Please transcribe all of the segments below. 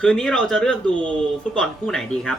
คืนนี้เราจะเลือกดูฟุตบอลคู่ไหนดีครับ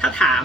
ถ้าถาม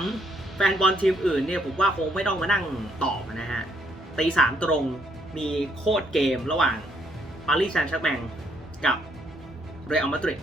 แฟนบอลทีมอื่นเนี่ยผมว่าคงไม่ต้องมานั่งตอบนะฮะตีสามตรงมีโคตรเกมระหว่างปารีสแซงต์แชร์แมงกับเรอัลมาดริด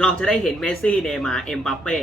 เราจะได้เห็นเมสซี่เนมาร์เอ็มบัปเป้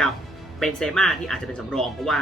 กับเบนเซม่าที่อาจจะเป็นสำรองเพราะว่า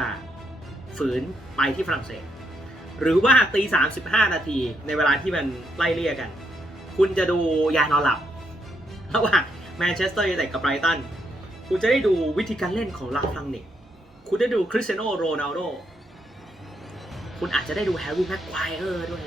ฝืนไปที่ฝรั่งเศส หรือว่าตีสามสิบห้านาทีในเวลาที่มันไล่เลี่ยกัน คุณจะดูยานอนหลับระหว่างแมนเชสเตอร์ยูไนเต็ดกับไบรตัน คุณจะได้ดูวิธีการเล่นของลาฟลังนิกคุณได้ดูคริสเตียโนโรนัลโด คุณอาจจะได้ดูแฮร์รี่แม็กควายเออร์ด้วย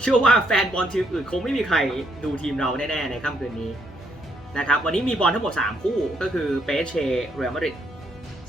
เชื่อว่าแฟนบอลทีมอื่นคงไม่มีใครดูทีมเราแน่ๆในค่ำคืนนี้นะครับ วันนี้มีบอลทั้งหมด 3 คู่ก็คือเปเชเรอัลมาดริด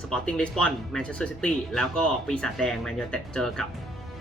สปอร์ติ้งลิสบอนแมนเชสเตอร์ซิตี้แล้วก็ปีศาจแดงแมนยูไนเต็ดเจอกับ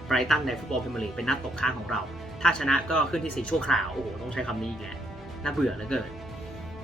ไบรตันในฟุตบอลพรีเมียร์ลีกเป็นนัดตกค้างของเรา ถ้าชนะก็ขึ้นที่ 4 ชั่วคราว โอ้โห ต้องใช้คำนี้อีกแล้วน่าเบื่อเหลือเกิน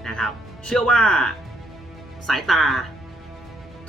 นะครับ เชื่อว่าสายตา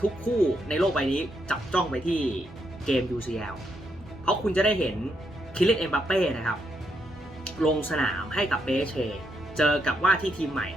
ทุกคู่ในโลกใบนี้จับจ้องไปที่เกม UCL เพราะคุณจะได้เห็นคิเลนเอ็มบัปเป้นะครับ ลงสนามให้กับเปเชเจอกับว่าที่ทีมใหม่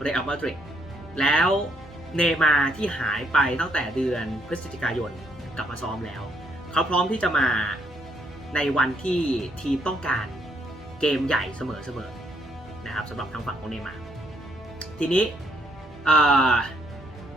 เรอัลมาดริดแล้วเนมาที่หายไปตั้งแต่เดือนพฤศจิกายนกลับมาซ้อมแล้ว เขาพร้อมที่จะมา ในวันที่ทีมต้องการเกมใหญ่เสมอๆนะครับสำหรับทางฝั่งของเนมาร์ทีนี้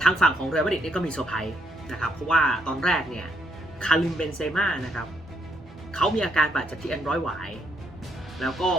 ทางฝั่งของเรอัลมาดริดนี่ก็มีเซอร์ไพรส์นะครับเพราะว่าตอนแรกเนี่ยคาริมเบนเซม่านะครับเขามีอาการบาดเจ็บที่แอนร้อยหวาย แล้วก็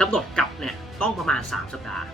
กำหนดกลับเนี่ยต้องประมาณ 3 สัปดาห์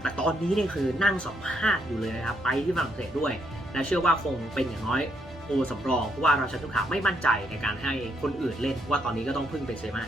แต่ตอนนี้เนี่ยคือนั่งสัมภาษณ์อยู่เลยนะครับ ไปที่ฝรั่งเศสด้วย และเชื่อว่าคงเป็นอย่างน้อย โอสำรองเพราะว่าเราชันทุกข่าวไม่มั่นใจในการให้คนอื่นเล่นว่าตอนนี้ก็ต้องพึ่งเป็นเซมา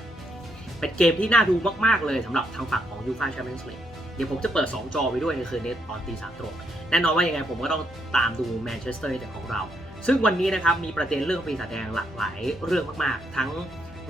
เป็นเกมที่น่าดูมาก ๆ เลยสำหรับทางฝั่งของยูฟ่าแชมเปี้ยนส์ลีกเดี๋ยวผมจะเปิด 2 จอไปด้วยในคืนนี้ตอนตีสามตรง แน่นอนว่ายังไงผมก็ต้องตามดูแมนเชสเตอร์ยูไนเต็ดของเรา ซึ่งวันนี้นะครับมีประเด็นเรื่องปีศาจแดงหลากหลายเรื่องมากๆ ทั้ง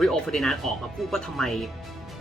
ริโอเฟอร์ดินานออกมาพูดว่าทำไม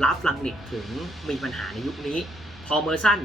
ลาฟลังนิกถึงมีปัญหาในยุคนี้ พอเมอร์สัน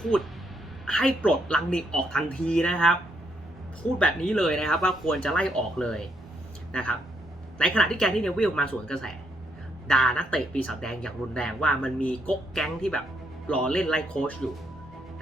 พูดให้ปลดลังนิกออกทันทีนะครับ พูดแบบนี้เลยนะครับว่าควรจะไล่ออกเลยนะครับในขณะที่แกนที่เนวิลมาสวนกระแสด่านักเตะปีศาจแดงอย่างรุนแรงว่ามันมีก๊กแก๊งที่แบบรอเล่นไล่โค้ชอยู่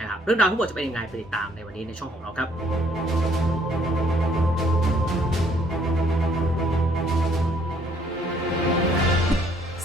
นะครับเรื่องราวทั้งหมดจะเป็นยังไงไปติดตามในวันนี้ในช่องของเราครับ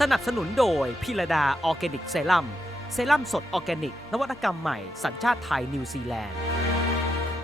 สนับสนุนโดยพิรดาออร์แกนิกเซรั่มเซรั่มสดออร์แกนิก นวัตกรรมใหม่สัญชาติไทยนิวซีแลนด์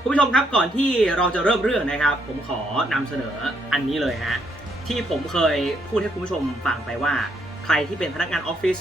คุณผู้ชมครับก่อนที่เราจะเริ่มเรื่องนะครับ ผมขอนำเสนออันนี้เลยฮะที่ผมเคยพูดให้คุณผู้ชมฟังไปว่า ใครที่เป็นพนักงานออฟฟิศ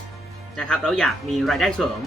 นะครับแล้วอยากมีรายได้เสริม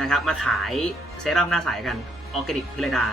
นะครับมาขายเซรั่มหน้าใสกันออร์แกนิกพิรดา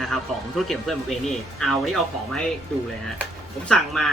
นะครับของธุรกิจเพื่อนผมเองนี่เอาวันนี้เอาของมาให้ดูเลยฮะผมสั่งมา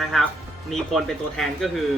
นะครับ มีคนเป็นตัวแทนก็คือ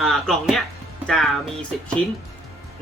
อากล่องเนี้ยจะมี 10 ชิ้น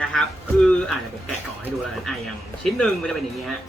นะครับ คืออ่าเดี๋ยวผมแกะกล่องให้ดูแล้วกันอ่าอย่างชิ้นหนึ่งมันจะเป็นอย่างนี้ฮะ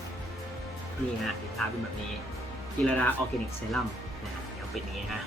นี่ฮะสินค้าเป็นแบบนี้กิลาดาออร์แกนิกเซรั่มนะเดี๋ยวปิดอย่างนี้ฮะ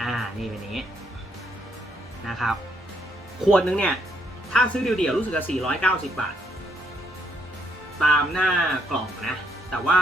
อ่านี่เป็นอย่างนี้นะครับขวดหนึงเนี่ย ถ้าซื้อเดี่ยวๆรู้สึกจะ490 บาท ตามหน้ากล่องนะ แต่ว่า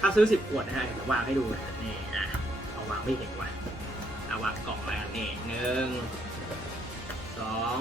ถ้าซื้อ 10 ขวดนะฮะเดี๋ยวผมวางให้ดูนะนี่อะเอาวางไม่เห็นว่ะเอาวางกล่องแล้วนี่หนึ่งสอง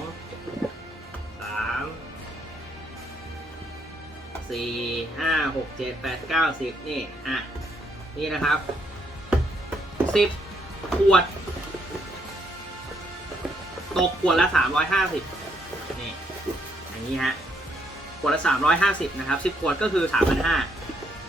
ามสี่ห้าหกเจ็ดแปดเก้าสิบนี่ อะ นี่นะครับสิบขวด ตกขวดละสามร้อยห้าสิบนี่ อย่างนี้ฮะ ขวดละสามร้อยห้าสิบนะครับสิบขวดก็คือสามพันห้า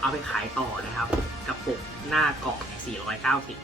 เอาไปขายต่อนะครับกระปุกหน้ากล่องเนี่ยสี่ร้อยเก้าสิบ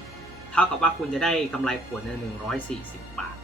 เท่ากับว่าคุณจะได้กำไรขวดหนึ่งร้อยสี่สิบบาท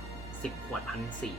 สิบขวดพันสี่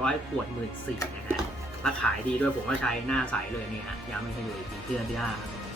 ร้อยขวดหมื่นสี่นะฮะถ้าขายดีด้วยผมก็ใช้หน้าใสเลยนี่ฮะย้ำไม่ให้ดูอีกทีเดือนที่ห้า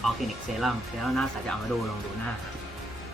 ออร์แกนิกเซรั่มเซรั่มหน้าใสจะเอามาดูลองดูหน้า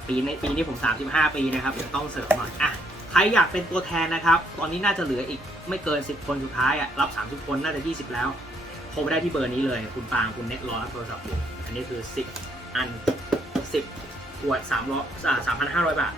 ปีในปีนี้ผม 35 ปีนะครับเดี๋ยวต้องเสริมหน่อยอะใครอยากเป็นตัวแทนนะครับ ตอนนี้น่าจะเหลืออีกไม่เกิน 10 คนสุดท้ายอะรับ 30 คนน่าจะ 20 แล้วโทรไปได้ที่เบอร์นี้เลย คุณปางคุณเน็ตรอรับโทรศัพท์อยู่อันนี้คือ 10 อัน 10ขวด300 3,500 บาท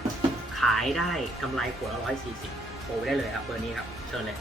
ขายได้กำไรขวดละ140โทรไปได้เลยครับเบอร์นี้ครับเชิญเลย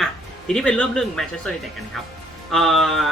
อะทีนี้เป็นเริ่มเรื่องแมนเชสเตอร์ยูไนเต็ดกันครับเอ่อ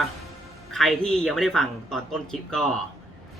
ใครที่ยังไม่ได้ฟังตอนต้นคลิปก็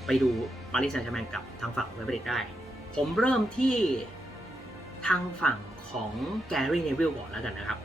ไปดูปารีสแซงต์แชร์แมงกับทางฝั่งของเรอัลมาดริดได้ ผมเริ่มที่ทางฝั่งขของแกรี่เนวิลก่อนแล้วกันนะครับ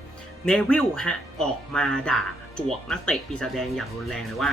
เนวิลฮะออกมาด่าจวกนักเตะปีศาจแดงอย่างรุนแรงเลยว่า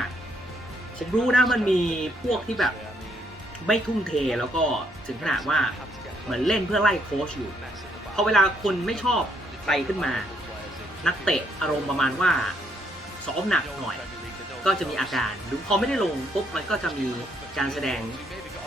ผมรู้นะมันมีพวกที่แบบไม่ทุ่มเทแล้วก็ถึงขนาดว่าเหมือนเล่นเพื่อไล่โค้ชอยู่พอเวลาคนไม่ชอบไปขึ้นมา นักเตะอารมณ์ประมาณว่าซ้อมหนักหน่อย ก็จะมีอาการหรือพอไม่ได้ลงปุ๊บมันก็จะมีการแสดง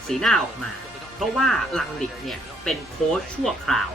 สีหน้าออกมา เพราะว่าลังลิกเนี่ยเป็นโค้ชชั่วคราว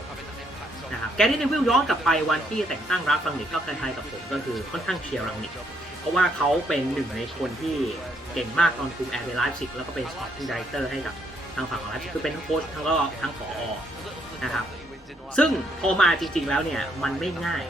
นะครับแกนี่ในวิลย้อนกลับไปวันที่แต่งตั้งรับลังลิกก็คล้ายๆกับผมก็คือค่อนข้างเชียร์ลังลิกเพราะว่าเขาเป็นหนึ่งในคนที่เก่งมากตอนคุมแอร์เบลไลฟ์ซิกแล้วก็เป็นสปอร์ตติ้งดีเตอร์ให้กับทางฝั่งของไลฟ์ซิกคือเป็นทั้งโค้ชทั้งก็ทั้งผอนะครับซึ่งพอมาจริงๆแล้วเนี่ยมันไม่ง่าย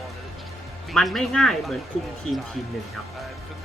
มันไม่ง่ายเหมือนคุมทีมทีมหนึ่งครับ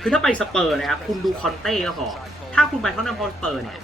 คือถ้าไปสเปอร์นะครับ คุณดูคอนเต้ก็พอ ถ้าคุณไปเขานำพอสเปอร์เนี่ย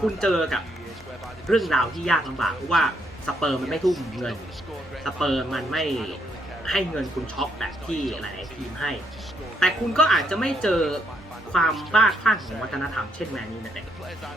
คุณเจอกับเรื่องราวที่ยากลำบากเพราะว่าสเปอร์มันไม่ทุ่มเงิน สเปอร์มันไม่ให้เงินคุณช็อปแบบที่หลาย ๆ ทีมให้ แต่คุณก็อาจจะไม่เจอความบ้าคลั่งของวัฒนธรรมเช่นแมนยูไนเต็ด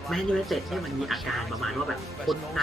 แมนยูไนเต็ดเนี่ยมันมีอาการประมาณว่าแบบคนใน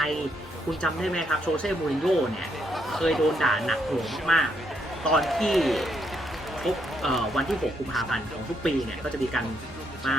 คุณจำได้ไหมครับโชเซ่มูรินโญ่เนี่ยเคยโดนด่าหนักหน่วงมาก ตอนที่พบเอ่อวันที่ 6 กุมภาพันธ์ของทุกปีเนี่ยก็จะมีการมา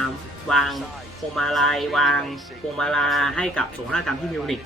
วางพวงมาลัยวางพวงมาลาให้กับสงครามกรรมที่มิวนิก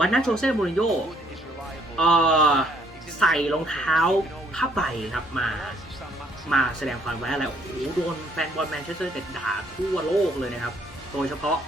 วันนั้นโชเซ่มูรินโญ่ใส่รองเท้าผ้าใบครับมามาแสดงความไว้อะไรโอ้โหโดนแฟนบอลแมนเชสเตอร์เต็ดด่าทั่วโลกเลยนะครับ โดยเฉพาะ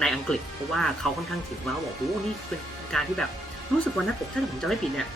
ในอังกฤษเพราะว่าเขาค่อนข้างถือว่าเขาบอกโอ้นี่เป็นการที่แบบรู้สึกวันนั้นผมถ้าผมจำไม่ผิดเนี่ย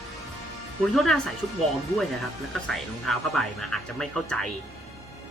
มูรินโญ่น่าใส่ชุดวอร์มด้วยนะครับ แล้วก็ใส่รองเท้าผ้าใบมาอาจจะไม่เข้าใจ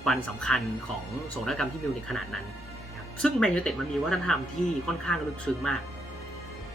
วันสำคัญของสงครามกรรมที่มิวนิกขนาดนั้นนะครับซึ่งแมนยูเต็ดมันมีวัฒนธรรมที่ค่อนข้างลึกซึ้งมาก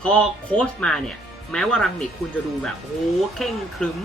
พอโค้ชมาเนี่ย แม้ว่ารังนิกคุณจะดูแบบโอ้โหเข่งขรึม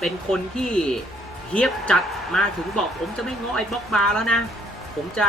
เป็นคนที่เฮียบจัดมาถึงบอก ผมจะไม่ง้อไอ้บล็อกบาร์แล้วนะ ผมจะ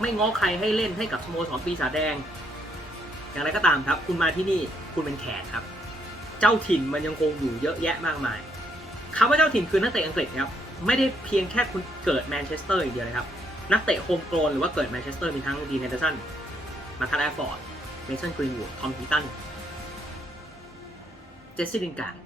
ไม่ง้อใครให้เล่นให้กับสโมสรปีศาจแดง อย่างไรก็ตามครับ คุณมาที่นี่คุณเป็นแขกครับ เจ้าถิ่นมันยังคงอยู่เยอะแยะมากมายคำว่าเจ้าถิ่นคือนักเตะอังกฤษครับไม่ได้เพียงแค่คุณเกิดแมนเชสเตอร์อย่างเดียวนะครับ นักเตะโฮมโกลนหรือว่าเกิดแมนเชสเตอร์มีทั้งดีนเนเดอร์สันมาคัตแอฟฟอร์ดเมสันกรีนวูดทอมพีตันเจสซี่ลินการ์ด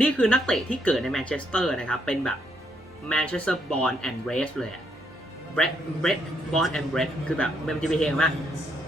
นี่คือนักเตะที่เกิดในแมนเชสเตอร์นะครับ เป็นแบบแมนเชสเตอร์บอลแอนด์เรสเลยเบรดเบรดบอลแอนด์เบรดคือแบบมันจะมีเพลงว่า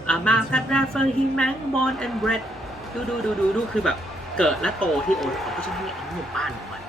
อ่ามาคัตแรฟเฟอร์ฮิแมงบอลแอนด์เบรดดูดูดูดูดูคือแบบ เกิดและโตที่โอลด์ของผู้ชมที่อันนี้หมู่บ้านของมัน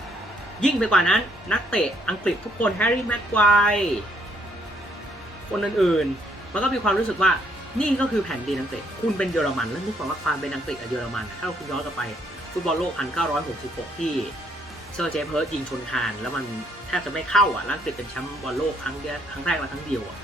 ยิ่งไปกว่านั้นนักเตะอังกฤษทุกคนแฮร์รี่แม็กควายคนอื่นๆ มันก็มีความรู้สึกว่านี่ก็คือแผ่นดินอังกฤษคุณเป็นเยอรมันแล้วนึกคว่าความเป็นอังกฤษกับเยอรมันถ้าคุณย้อนกลับไปฟุตบอลโลก 1966 ที่เซอร์เจฟเฮิร์ตยิงชนคาน แล้วมันแทบจะไม่เข้าอะอังกฤษเป็นแชมป์บอลโลกครั้งเดียวครั้งแรกและครั้งเดียวอะ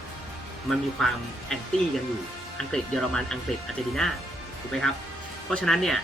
มันมีความแอนตี้กันอยู่อังกฤษเยอรมันอังกฤษอาร์เจนตินาถูกไหมครับ เพราะฉะนั้นเนี่ย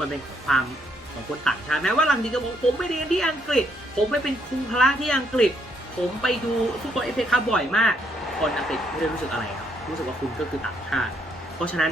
มันเป็นความของคนต่างชาติแม้ว่าลังดีก็บอกผมไปเรียนที่อังกฤษ ผมไปเป็นครูพละที่อังกฤษ ผมไปดูฟุตบอลเอฟเอคัพบ่อยมาก คนอังกฤษไม่ได้รู้สึกอะไรครับ รู้สึกว่าคุณก็คือต่างชาติ เพราะฉะนั้น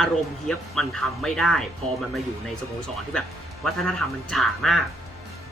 อารมณ์เฮียบมันทำไม่ได้ พอมันมาอยู่ในสโมสรที่แบบ วัฒนธรรมมันจ่ามาก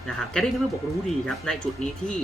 นะครับแกได้ที่บอกรู้ดีครับ ในจุดนี้ที่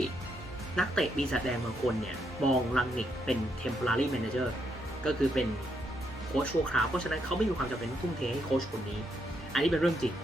นักเตะปีศาจแดงบางคนเนี่ยมองลังนิกเป็น temporary manager ก็คือเป็นโค้ชชั่วคราว เพราะฉะนั้นเขาไม่มีความจำเป็นทุ่มเทให้โค้ชคนนี้ อันนี้เป็นเรื่องจริง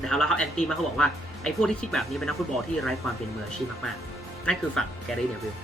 นะครับแล้วเขาแอนตี้มากเขาบอกว่าไอ้พวกที่คิดแบบนี้เป็นนักฟุตบอลที่ไร้ความเป็นมืออาชีพมากๆ นั่นคือฝั่งแกรี่เนวิล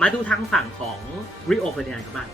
มาดูทางฝั่งของริโอเฟอร์ดินานกันบ้าง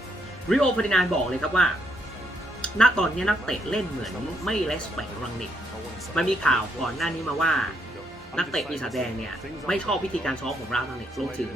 ริโอเฟอร์ดินานบอกเลยครับว่า ณ ตอนนี้นักเตะเล่นเหมือนไม่เลสเปกรังนิกมันมีข่าวก่อนหน้านี้มาว่านักเตะปีศาจแดงเนี่ยไม่ชอบวิธีการซ้อมของราฟรังนิกรวมถึง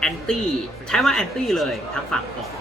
แอนตี้ใช้ว่าแอนตี้เลยทางฝั่งของ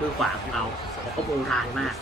มือขวาของเราเขาโบราณมาก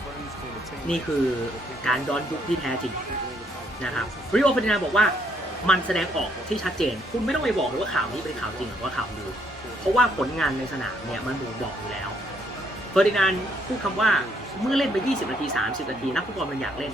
นี่คือการย้อนยุคที่แท้จริงนะครับริโอเฟรนาบอกว่ามันแสดงออกที่ชัดเจน คุณไม่ต้องไปบอกเลยว่าข่าวนี้เป็นข่าวจริงหรือว่าข่าวลือเพราะว่าผลงานในสนามเนี่ยมันบ่งบอกอยู่แล้วเฟอร์ดินานพูดคำว่าเมื่อเล่นไป 20 นาที 30 นาที นักฟุตบอลมันอยากเล่น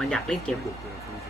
มันอยากเล่นเกมบุก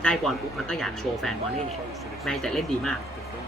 ได้บอลปุ๊บมันก็อยากโชว์แฟนบอลให้เนี่ยแม้แต่เล่นดีมาก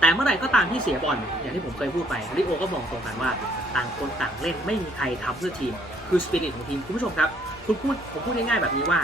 แต่เมื่อไหร่ก็ตามที่เสียบอล อย่างที่ผมเคยพูดไปริโอก็มองตรงกันว่า ต่างคนต่างเล่นไม่มีใครทำเพื่อทีม คือสปิริตของทีม คุณผู้ชมครับ คุณพูดผมพูดง่ายๆแบบนี้ว่า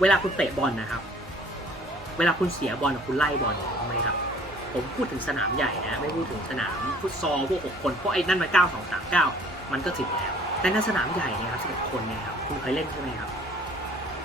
เวลาคุณเตะบอลนะครับ เวลาคุณเสียบอลคุณไล่บอลทำไมครับ ผมพูดถึงสนามใหญ่นะ ไม่พูดถึงสนามฟุตซอลพวกหกคนเพราะไอ้นั่นมันเก้าสองสามเก้ามันก็สิบแล้ว แต่ในสนามใหญ่เนี่ยครับสิบคนเนี่ยครับคุณเคยเล่นใช่ไหมครับ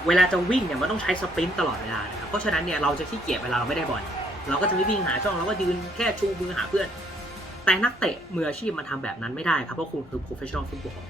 เวลาจะวิ่งเนี่ยมันต้องใช้สปรินต์ตลอดเวลานะครับเพราะฉะนั้นเนี่ยเราจะขี้เกียจเวลาเราไม่ได้บอลเราก็จะไม่วิ่งหาช่องเราก็ยืนแค่ชูมือหาเพื่อน แต่นักเตะมืออาชีพมันทำแบบนั้นไม่ได้ครับเพราะคุณคือ professional football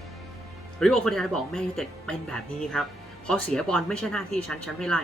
ริโอฟอร์ดินบอกแมนยูเต็ดเป็นแบบนี้ครับพอเสียบอลไม่ใช่หน้าที่ฉันฉันไม่ไล่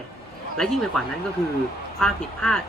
และยิ่งไปกว่านั้นก็คือความผิดพลาด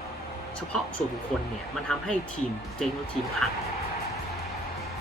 เฉพาะส่วนบุคคลเนี่ยมันทำให้ทีมเจ๊งทีมพัง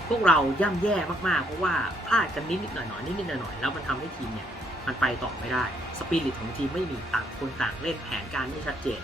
พวกเราย่ำแย่มากๆ เพราะว่าพลาดกันนิดๆหน่อยๆนิดๆหน่อยๆแล้วมันทำให้ทีมเนี่ยมันไปต่อไม่ได้สปิริตของทีมไม่มีต่างคนต่างเล่นแผนการไม่ชัดเจน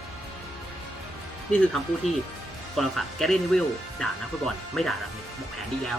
นี่คือคำพูดที่คนละฝั่งแกเรนิวิลด่านักฟุตบอลไม่ด่าแบบนี้บอกแผนดีแล้ว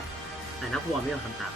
แต่นักฟุตบอลไม่ยอมทำตาม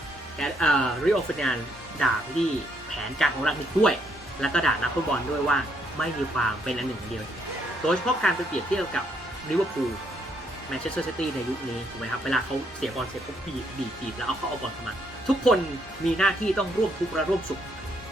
เอ่อริโอฟินานด่าไปที่แผนการของรักนิกด้วย แล้วก็ด่านักฟุตบอลด้วยว่าไม่มีความเป็นอันหนึ่งอันเดียว โดยเฉพาะการไปเปรียบเทียบกับลิเวอร์พูลแมนเชสเตอร์ซิตี้ในยุคนี้ถูกไหมครับเวลาเขาเสียบอลเสร็จเขาบีบบีบบีบแล้วเอาเขาเอาบอลเข้ามา ทุกคนมีหน้าที่ต้องร่วมทุกข์และร่วมสุข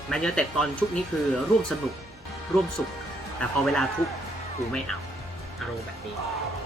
แมนยูเต็ดตอนชุดนี้คือร่วมสนุกร่วมสุข แต่พอเวลาทุกข์กูไม่เอาอารมณ์แบบนี้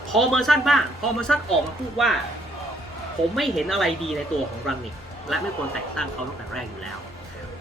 พอเมอร์สันบ้าง พอเมอร์สันออกมาพูดว่า ผมไม่เห็นอะไรดีในตัวของรังนิก และไม่ควรแต่งตั้งเขาตั้งแต่แรกอยู่แล้ว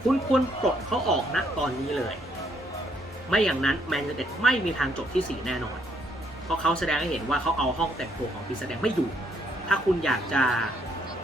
คุณควรปลดเขาออกณตอนนี้เลย ไม่อย่างนั้นแมนยูเต็ดไม่มีทางจบที่ 4 แน่นอน เพราะเขาแสดงให้เห็นว่าเขาเอาห้องแต่งตัวของปีแสดงไม่อยู่ ถ้าคุณอยากจะ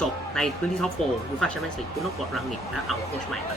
จบในพื้นที่ท็อปโฟร์ยูฟ่าแชมเปี้ยนส์ลีกคุณต้องปลดรังนิกและเอาโค้ชใหม่มา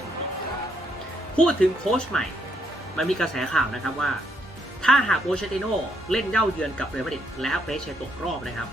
พูดถึงโค้ชใหม่ มันมีกระแสข่าวนะครับว่า ถ้าหากโปเชติโนเล่นเย่าเยือนกับเรอัลมาดริดแล้วเปเชตกรอบนะครับ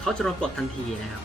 เขาจะโดนปลดทันทีนะครับ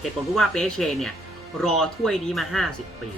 เหตุผลเพราะว่าเปเชเนี่ยรอถ้วยนี้มา 50 ปี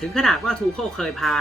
ถึงขนาดว่าทูเคิลเคยพา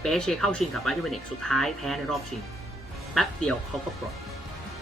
เปเชเข้าชิงกับบาเยอร์มิวนิกสุดท้ายแพ้ในรอบชิงแป๊บเดียวเขาก็ปลด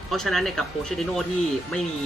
เพราะฉะนั้นเนี่ยกับโปเชติโนที่ไม่มี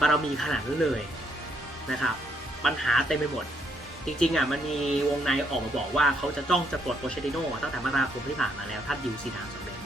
บารมีขนาดนั้นเลยนะครับ ปัญหาเต็มไปหมด จริงๆอะมันมีวงในออกมาบอกว่าเขาจะจ้องจะปลดโปเชติโน่ตั้งแต่มกราคมที่ผ่านมาแล้วถ้าดิวซีดานสำเร็จ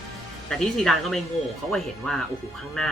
แต่ที่ซีดานก็ไม่โง่เขาก็เห็นว่าโอ้โหข้างหน้า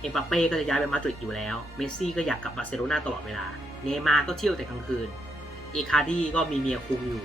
เอ็มบัปเป้ก็จะย้ายไปมาดริดอยู่แล้ว เมสซี่ก็อยากกลับบาร์เซโลนาตลอดเวลา เนย์มาร์ก็เที่ยวแต่กลางคืนอีคาร์ดี้ก็มีเมียคุมอยู่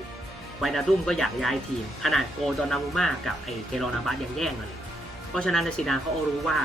ไวนาดุมก็อยากย้ายทีม ขนาดโกดอนนามูมากับไอเกโรนาบัสยังแย่งกันเลย เพราะฉะนั้นในซีดานเขาก็รู้ว่า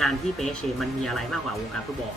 งานที่เปเชมันมีอะไรมากกว่าวงการฟุตบอล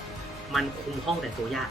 มันคุมห้องแต่ตัวยาก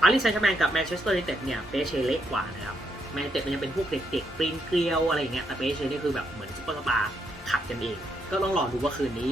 ปารีสแซงต์แชแมงกับแมนเชสเตอร์ยูไนเต็ดเนี่ยเปเชเล็กกว่านะครับ แมนยูไนเต็ดมันยังเป็นพวกเด็กๆกรีนเกลียวอะไรอย่างเงี้ย แต่เปเชนี่คือแบบเหมือนซุปเปอร์สตาร์ขัดกันเอง ก็ต้องรอดูว่าคืนนี้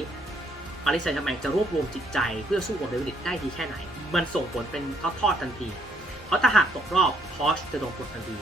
ปารีสแซงต์แชร์แมงจะรวบรวมจิตใจเพื่อสู้กับเรอัลมาดริดได้ดีแค่ไหน มันส่งผลเป็นทอดๆทันที เพราะถ้าหากตกรอบพอชจะโดนปลดทันที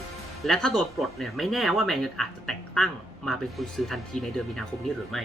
และถ้าโดนปลดเนี่ยไม่แน่ว่าแมนยูอาจจะแต่งตั้งมาเป็นคุณซื้อทันทีในเดือนมีนาคมนี้หรือไม่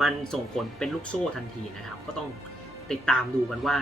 มันส่งผลเป็นลูกโซ่ทันทีนะครับ ก็ต้องติดตามดูกันว่า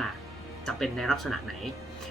จะเป็นในลักษณะไหน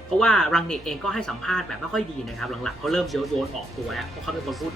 เพราะว่ารังเนิกเองก็ให้สัมภาษณ์แบบไม่ค่อยดีนะครับ หลังๆเขาเริ่มโยนโยนออกตัวแล้วเพราะเขาเป็นคนพูด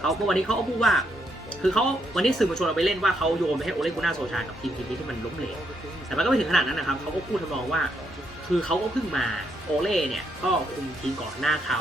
เขาเมื่อวันนี้เขาก็พูดว่า คือเขาวันนี้สื่อมวลชนเราไปเล่นว่าเขาโยนไปให้โอเลกุน่าโซชากับทีมทีมนี้ที่มันล้มเหลวแต่มันก็ไม่ถึงขนาดนั้นนะครับเขาก็พูดทำนองว่า คือเขาก็เพิ่งมาโอเล่เนี่ยก็คุมทีมก่อนหน้าเขา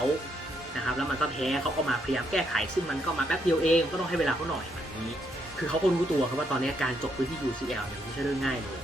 นะครับแล้วมันก็แพ้เขาก็มาพยายามแก้ไข ซึ่งมันก็มาแป๊บเดียวเองก็ต้องให้เวลาเขาหน่อยแบบนี้ คือเขาก็รู้ตัวครับว่าตอนนี้การจบพื้นที่ UCL เนี่ยไม่ใช่เรื่องง่ายเลย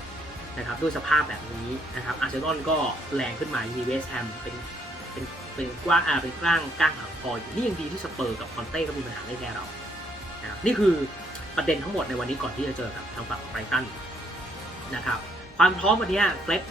นะครับด้วยสภาพแบบนี้นะครับอาร์เซนอลก็แรงขึ้นมามีเวสต์แฮมเป็นเป็นเป็นกว้างอ่าเป็นกล้างก้างหางคออยู่นี่ยังดีที่สเปอร์กับคอนเต้ก็มีปัญหาไม่แพ้เรา นะครับนี่คือประเด็นทั้งหมดในวันนี้ก่อนที่จะเจอกับทางฝั่งของไบรตันนะครับความพร้อมวันนี้เฟล็ก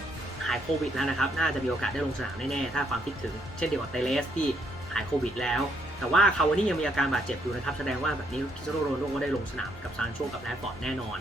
หายโควิดแล้วนะครับ น่าจะมีโอกาสได้ลงสนามแน่ๆ ถ้าความคิดถึงเช่นเดียวกับเตเลสที่หายโควิดแล้ว แต่ว่าคาวานี่ยังมีอาการบาดเจ็บอยู่นะครับ แสดงว่าแบบนี้คริสโตโรนัลโดก็ได้ลงสนามกับซานโชกับแรดฟอร์ดแน่นอน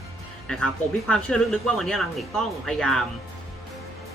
นะครับ ผมมีความเชื่อลึกๆว่าวันนี้ลังนิกต้องพยายาม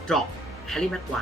drop แฮร์รี่แม็กไกว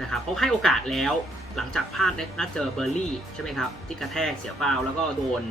นะครับเขาให้โอกาสแล้วหลังจากพลาดนัดเจอเบอร์ลี่ใช่ไหมครับที่กระแทกเสียฟาวแล้วก็โดน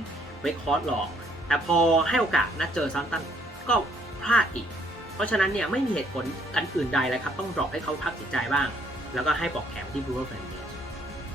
เวคคอร์สหลอก แต่พอให้โอกาสนัดเจอซัมตันก็พลาดอีก เพราะฉะนั้นเนี่ยไม่มีเหตุผลอันอื่นใดเลยครับ ต้อง drop ให้เขาพักจิตใจบ้าง แล้วก็ให้ปลอกแขนที่บรูโน่เฟนเดส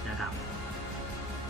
นะครับ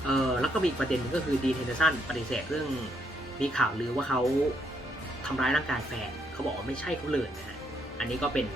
เออแล้วก็มีประเด็นหนึงก็คือดีเฮนเดอร์สันปฏิเสธเรื่องมีข่าวลือว่าเขาทำร้ายร่างกายแฟนเขาบอกว่าไม่ใช่เขาเลยนะฮะอันนี้ก็เป็น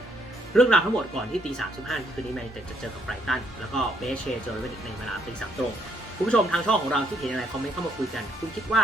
เรื่องราวทั้งหมดก่อนที่ตีสามสิบห้าคืนนี้แมนยูไนเต็ดจะเจอกับไบรตัน แล้วก็เบสเชเจอร์เวนิกในเวลาตีสามตรง คุณผู้ชมทางช่องของเราที่เห็นอะไรคอมเมนต์เข้ามาคุยกัน คุณคิดว่า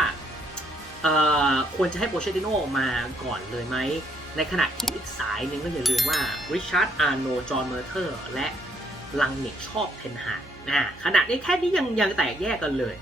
ควรจะให้โปเชติโนมาก่อนเลยไหม ในขณะที่อีกสายหนึ่งก็อย่าลืมว่าริชาร์ดอาร์โนจอห์นเมอร์เทอร์และลังเนกชอบเทนฮากนะขณะนี้แค่นี้ยังยังแตกแยกกันเลย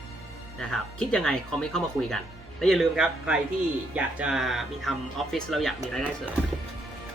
นะครับคิดยังไงคอมเมนต์เข้ามาคุยกัน และอย่าลืมครับใครที่อยากจะมีทำออฟฟิศเราอยากมีรายได้เสริม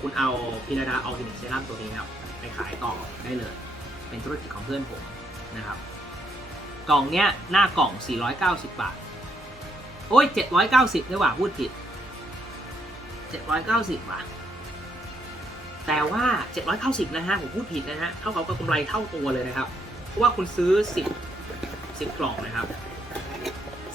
คุณเอาพินาดาออร์แกนิเซรั่มตัวนี้ครับไปขายต่อได้เลย เป็นธุรกิจของเพื่อนผมนะครับ กล่องเนี้ยหน้ากล่อง 490 บาท โอ้ย 790ด้วยว่ะพูดผิด 790 บาท แต่ว่า 790 นะฮะ ผมพูดผิดนะฮะ เท่ากับกำไรเท่าตัวเลยนะครับ เพราะว่าคุณซื้อ 10 10 กล่องนะครับ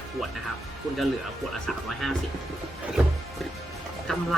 10 ขวดนะครับ คุณจะเหลือขวดละ 350กำไร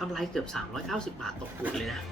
กำไรเกือบ 390 บาทต่อขวดเลยนะ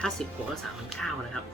ถ้า 10ขวดก็3,900นะครับ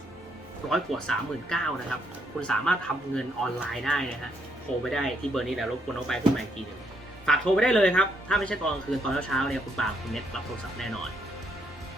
ร้อยกว่า39,000นะครับ คุณสามารถทำเงินออนไลน์ได้นะฮะโทรไปได้ที่เบอร์นี้แล้วรบกวนเอาไปขึ้นมาอีกทีหนึ่งฝากโทรไปได้เลยครับ ถ้าไม่ใช่ตอนกลางคืนตอนเช้าเนี่ยคุณปาล์มคุณเน็ตรับโทรศัพท์แน่นอน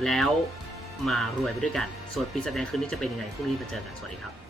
แล้วมารวยไปด้วยกัน ส่วนปีแสดงคืนนี้จะเป็นยังไงพรุ่งนี้มาเจอกัน สวัสดีครับ